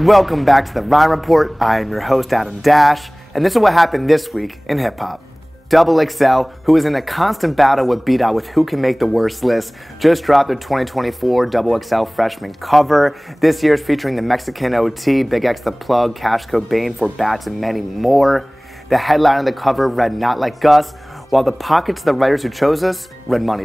Welcome back to the Rhyme Report. I am your host, Adam Dash, and this is what happened this week in hip hop. Double XL, who is in a constant battle with Beat Out with who can make the worst list, just dropped their 2024 Double XL freshman cover. This year is featuring the Mexican OT, Big X the Plug, Cash Cobain 4Batz, and many more. The headline on the cover read Not Like Us, while the pockets of the writers who chose us read Money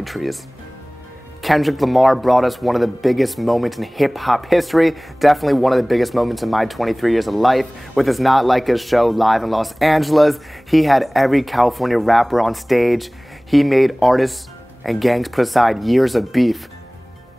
Trees. Kendrick Lamar brought us one of the biggest moments in hip hop history, definitely one of the biggest moments in my 23 years of life. With his Not Like Us show live in Los Angeles, he had every California rapper on stage. He made artists and gangs put aside years of beef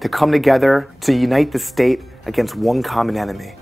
to come together to unite the state against one common enemy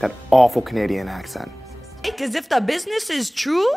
that awful Canadian accent. Because if the business is true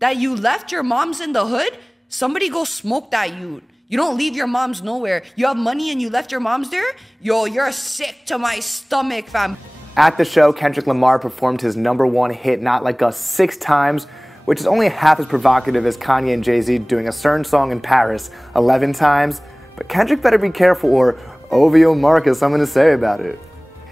that you left your moms in the hood, somebody go smoke that you. You don't leave your moms nowhere. You have money and you left your moms there? Yo, you're sick to my stomach, fam. At the show, Kendrick Lamar performed his number one hit, Not Like Us, six times, which is only half as provocative as Kanye and Jay Z doing a certain song in Paris 11 times. But Kendrick better be careful, or OVO Mark has something to say about it.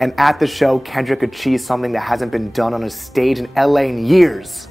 And at the show, Kendrick achieved something that hasn't been done on a stage in LA in years.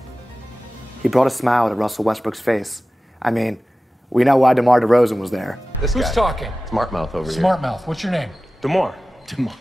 He brought a smile to Russell Westbrook's face. I mean, we know why DeMar DeRozan was there. This Who's guy. talking? Smart mouth over Smart mouth. What's your name? Demar. Demar.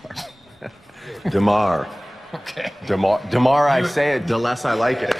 Demar. Okay. Demar. Demar, I say it, the less I like it.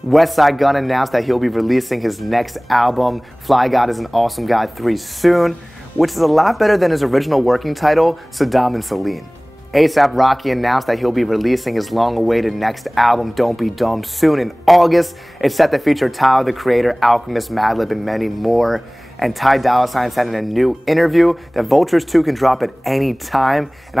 Westside Gunn announced that he'll be releasing his next album, Fly God is an Awesome God 3 soon, which is a lot better than his original working title, Saddam and Celine. ASAP Rocky announced that he'll be releasing his long awaited next album, Don't Be Dumb, soon in August. It's set to feature Tyler, the creator, Alchemist, Madlib, and many more. And Ty Dolla Sign said in a new interview that Vultures 2 can drop at any time. And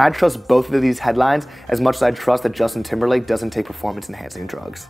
I trust both of these headlines as much as I trust that Justin Timberlake doesn't take performance enhancing drugs.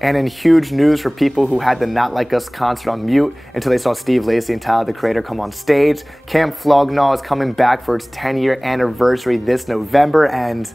And in huge news for people who had the Not Like Us concert on mute until they saw Steve Lacy and Tyler the Creator come on stage, Camp Flog Gnaw is coming back for its 10 year anniversary this November, and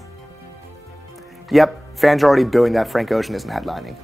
yep, fans are already booing that Frank Ocean isn't headlining.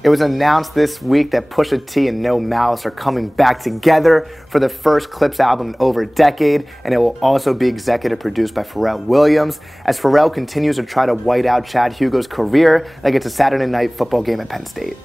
It was announced this week that Pusha T and No Malice are coming back together for the first Clipse album in over a decade, and it will also be executive produced by Pharrell Williams, as Pharrell continues to try to white out Chad Hugo's career like it's a Saturday night football game at Penn State.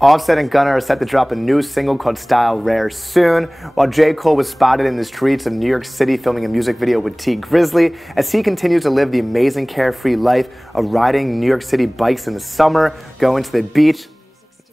Offset and Gunna are set to drop a new single called Style Rare soon, while J. Cole was spotted in the streets of New York City filming a music video with Tee Grizzley as he continues to live the amazing carefree life of riding New York City bikes in the summer, going to the beach,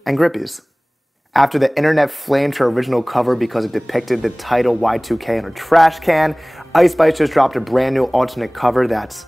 and grippies. After the internet flamed her original cover because it depicted the title Y2K on a trash can, Ice Spice just dropped a brand new alternate cover that's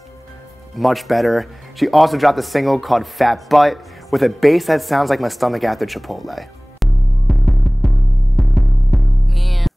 much better. She also dropped a single called Phat Butt with a bass that sounds like my stomach after Chipotle.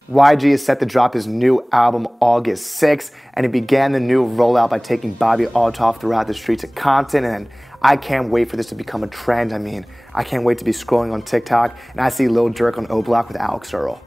YG is set to drop his new album August 6th, and he began the new rollout by taking Bobbi Althoff throughout the streets of Compton. And I can't wait for this to become a trend. I mean, I can't wait to be scrolling on TikTok and I see Lil Durk on O Block with Alix Earle.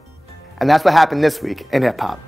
And that's what happened this week in hip hop.